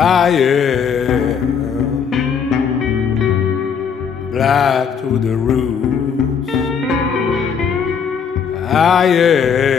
I am black to the roots. I am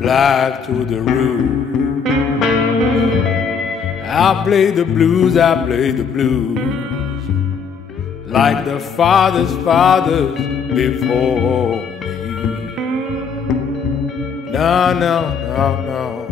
black to the roots. I play the blues, I play the blues like the fathers, fathers before me. No, no, no, no.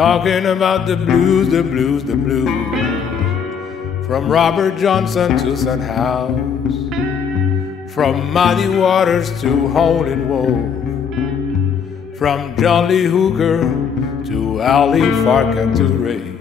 Talking about the blues, the blues, the blues. From Robert Johnson to Sun House. From Muddy Waters to Howlin' Wolf. From John Lee Hooker to Ali Farka Touré.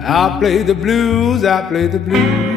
I play the blues, I play the blues.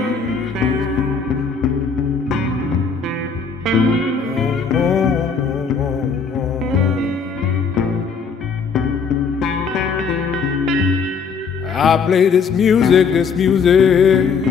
I play this music, this music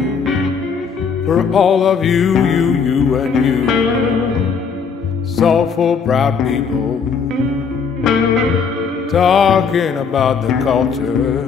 for all of you, you, you, and you. Soulful, proud people talking about the culture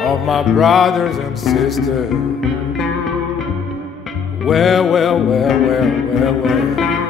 of my brothers and sisters. Well, well, well, well, well, well.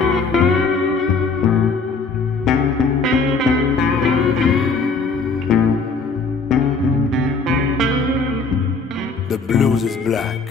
The blues is black.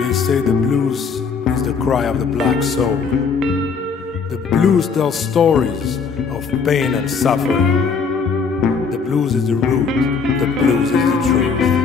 They say the blues is the cry of the black soul. The blues tell stories of pain and suffering. The blues is the root, the blues is the truth.